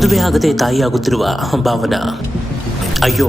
ಮದುವೆಯಾಗದೆ ತಾಯಿಯಾಗುತ್ತಿರುವ ಭಾವನಾ. ಅಯ್ಯೋ,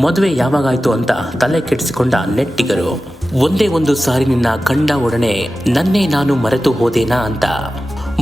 ಮದುವೆ ಯಾವಾಗಾಯ್ತು ಅಂತ ತಲೆ ಕೆಡಿಸಿಕೊಂಡ ನೆಟ್ಟಿಗರು. ಒಂದೇ ಒಂದು ಸಾರಿ ನಿನ್ನ ಕಂಡ ಒಡನೆ ನನ್ನೇ ನಾನು ಮರೆತು ಹೋದೇನಾ ಅಂತ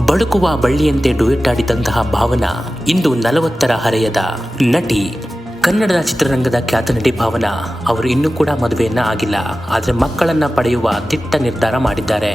ಬಳುಕುವ ಬಳ್ಳಿಯಂತೆ ಡುಯೆಟ್ ಆಡಿದಂತಹ ಭಾವನಾ ಇಂದು ನಲವತ್ತರ ಹರೆಯದ ನಟಿ ಕನ್ನಡದ ಚಿತ್ರರಂಗದ ಖ್ಯಾತ ನಟಿ ಭಾವನಾ, ಅವರು ಇನ್ನೂ ಕೂಡ ಮದುವೆಯನ್ನ ಆಗಿಲ್ಲ, ಆದರೆ ಮಕ್ಕಳನ್ನ ಪಡೆಯುವ ದಿಟ್ಟ ನಿರ್ಧಾರ ಮಾಡಿದ್ದಾರೆ.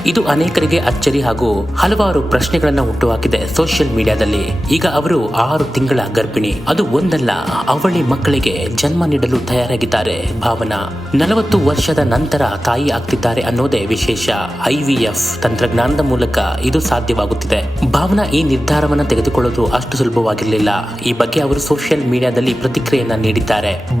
ಇದು ಅನೇಕರಿಗೆ ಅಚ್ಚರಿ ಹಾಗೂ ಹಲವಾರು ಪ್ರಶ್ನೆಗಳನ್ನ ಹುಟ್ಟುಹಾಕಿದೆ ಸೋಷಿಯಲ್ ಮೀಡಿಯಾದಲ್ಲಿ. ಈಗ ಅವರು ಆರು ತಿಂಗಳ ಗರ್ಭಿಣಿ, ಅದು ಒಂದಲ್ಲ, ಅವಳಿ ಮಕ್ಕಳಿಗೆ ಜನ್ಮ ನೀಡಲು ತಯಾರಾಗಿದ್ದಾರೆ ಭಾವನಾ. ನಲವತ್ತು ವರ್ಷದ ನಂತರ ತಾಯಿ ಆಗ್ತಿದ್ದಾರೆ ಅನ್ನೋದೇ ವಿಶೇಷ. ಐವಿಎಫ್ ತಂತ್ರಜ್ಞಾನದ ಮೂಲಕ ಇದು ಸಾಧ್ಯವಾಗುತ್ತಿದೆ. ಭಾವನಾ ಈ ನಿರ್ಧಾರವನ್ನ ತೆಗೆದುಕೊಳ್ಳೋದು ಅಷ್ಟು ಸುಲಭವಾಗಿರಲಿಲ್ಲ. ಈ ಬಗ್ಗೆ ಅವರು ಸೋಷಿಯಲ್ ಮೀಡಿಯಾದಲ್ಲಿ ಪ್ರತಿಕ್ರಿಯೆಯನ್ನ ನೀಡಿದ್ದಾರೆ.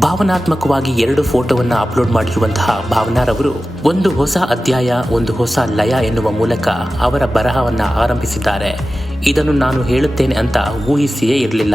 ಭಾವನಾತ್ಮಕವಾಗಿ ಎರಡು ಫೋಟೋವನ್ನ ಅಪ್ಲೋಡ್ ಮಾಡಿರುವಂತಹ ಭಾವನಾರವರು ಒಂದು ಹೊಸ ಅಧ್ಯಾಯ, ಒಂದು ಹೊಸ ಲಯ ಎನ್ನುವ ಮೂಲಕ ಅವರ ಬರಹವನ್ನ ಆರಂಭಿಸಿದ್ದಾರೆ. ಇದನ್ನು ನಾನು ಹೇಳುತ್ತೇನೆ ಅಂತ ಊಹಿಸಿಯೇ ಇರಲಿಲ್ಲ.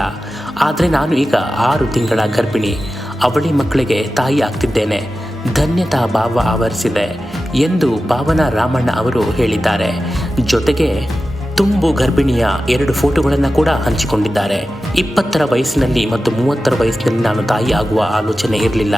ಆದರೆ ನಾನು ಈಗ ಆರು ತಿಂಗಳ ಗರ್ಭಿಣಿ. ಅವಳಿ ಮಕ್ಕಳಿಗೆ ತಾಯಿ ಆಗ್ತಿದ್ದೇನೆ. ಧನ್ಯತಾ ಭಾವ ಆವರಿಸಿದೆ ಎಂದು ಭಾವನಾ ರಾಮಣ್ಣ ಅವರು ಹೇಳಿದ್ದಾರೆ. ಜೊತೆಗೆ ತುಂಬು ಗರ್ಭಿಣಿಯ ಎರಡು ಫೋಟೋಗಳನ್ನು ಕೂಡ ಹಂಚಿಕೊಂಡಿದ್ದಾರೆ. ಇಪ್ಪತ್ತರ ವಯಸ್ಸಿನಲ್ಲಿ ಮತ್ತು ಮೂವತ್ತರ ವಯಸ್ಸಿನಲ್ಲಿ ನಾನು ತಾಯಿ ಆಗುವ ಆಲೋಚನೆ ಇರಲಿಲ್ಲ.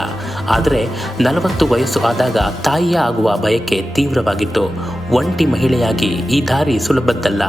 ಆದರೆ ನಲವತ್ತು ವಯಸ್ಸು ಆದಾಗ ತಾಯಿಯ ಆಗುವ ಬಯಕೆ ತೀವ್ರವಾಗಿತ್ತು. ಒಂಟಿ ಮಹಿಳೆಯಾಗಿ ಈ ದಾರಿ ಸುಲಭದ್ದಲ್ಲ.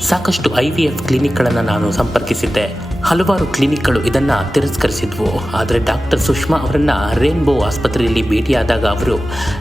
ಸಾಕಷ್ಟು ಐ ವಿ ಎಫ್ ಕ್ಲಿನಿಕ್ಗಳನ್ನು ನಾನು ಸಂಪರ್ಕಿಸಿದ್ದೆ. ಹಲವಾರು ಕ್ಲಿನಿಕ್ಗಳು ಇದನ್ನು ತಿರಸ್ಕರಿಸಿದ್ವು. ಆದರೆ ಡಾಕ್ಟರ್ ಸುಷ್ಮಾ ಅವರನ್ನ ರೇನ್ಬೋ ಆಸ್ಪತ್ರೆಯಲ್ಲಿ ಭೇಟಿಯಾದಾಗ ಅವರು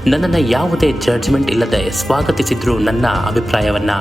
ನನ್ನನ್ನು ಯಾವುದೇ ಜಡ್ಜ್ಮೆಂಟ್ ಇಲ್ಲದೆ ಸ್ವಾಗತಿಸಿದ್ರು ನನ್ನ ಅಭಿಪ್ರಾಯವನ್ನ.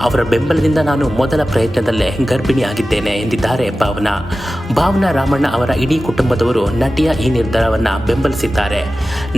ಅವರ ಬೆಂಬಲದಿಂದ ನಾನು ಮೊದಲ ಪ್ರಯತ್ನದಲ್ಲೇ ಗರ್ಭಿಣಿ ಆಗಿದ್ದೇನೆ ಎಂದಿದ್ದಾರೆ ಭಾವನಾ. ಭಾವನಾ ರಾಮಣ್ಣ ಅವರ ಇಡೀ ಕುಟುಂಬದವರು ನಟಿಯ ಈ ನಿರ್ಧಾರವನ್ನ ಬೆಂಬಲಿಸಿದ್ದಾರೆ.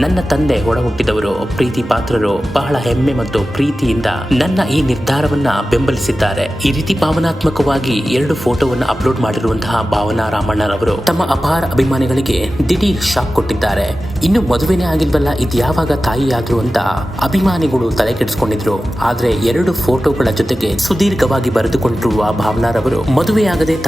ನನ್ನ ತಂದೆ ಒಡಹುಟ್ಟಿದವರು, ಪ್ರೀತಿ ಪಾತ್ರರು ಬಹಳ ಹೆಮ್ಮೆ ಮತ್ತು ಪ್ರೀತಿಯಿಂದ ನನ್ನ ಈ ನಿರ್ಧಾರವನ್ನ ಬೆಂಬಲಿಸಿದ್ದಾರೆ. ಈ ರೀತಿ ಭಾವನಾತ್ಮಕವಾಗಿ ಎರಡು ಫೋಟೋವನ್ನು ಅಪ್ಲೋಡ್ ಮಾಡಿರುವಂತಹ ಭಾವನಾ ರಾಮಣ್ಣರವರು ತಮ್ಮ ಅಪಾರ ಅಭಿಮಾನಿಗಳಿಗೆ ದಿಢೀರ್ ಶಾಕ್ ಕೊಟ್ಟಿದ್ದಾರೆ. ಇನ್ನು ಮದುವೆನೇ ಆಗಿಲ್ವಲ್ಲ, ಇದು ಯಾವಾಗ ತಾಯಿಯಾದ್ರು ಅಂತ ಅಭಿಮಾನಿಗಳು ತಲೆ ಕೆಡಿಸಿಕೊಂಡಿದ್ರು ಆದ್ರೆ ಎರಡು ಫೋಟೋಗಳ ಜೊತೆಗೆ ಸುದೀರ್ಘವಾಗಿ ಬರೆದುಕೊಂಡಿರುವ ಭಾವನಾರವರು ಮದುವೆಯಾಗದೆ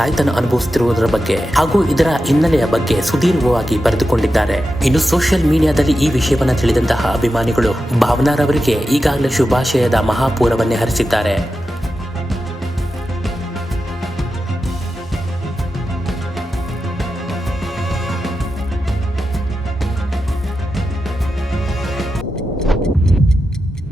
ತಾಯ್ತನ ಅನುಭವಿಸುತ್ತಿರುವುದರ ಬಗ್ಗೆ ಹಾಗೂ ಇದರ ಹಿನ್ನೆಲೆಯ ಬಗ್ಗೆ ಸುದೀರ್ಘವಾಗಿ ಬರೆದುಕೊಂಡಿದ್ದಾರೆ. ಇನ್ನು ಸೋಷಿಯಲ್ ಮೀಡಿಯಾದಲ್ಲಿ ಈ ವಿಷಯವನ್ನ ತಿಳಿದಂತಹ ಅಭಿಮಾನಿಗಳು ಭಾವನಾರವರಿಗೆ ಈಗಾಗಲೇ ಶುಭಾಶಯದ ಮಹಾಪೂರವನ್ನೇ ಹರಿಸಿದ್ದಾರೆ.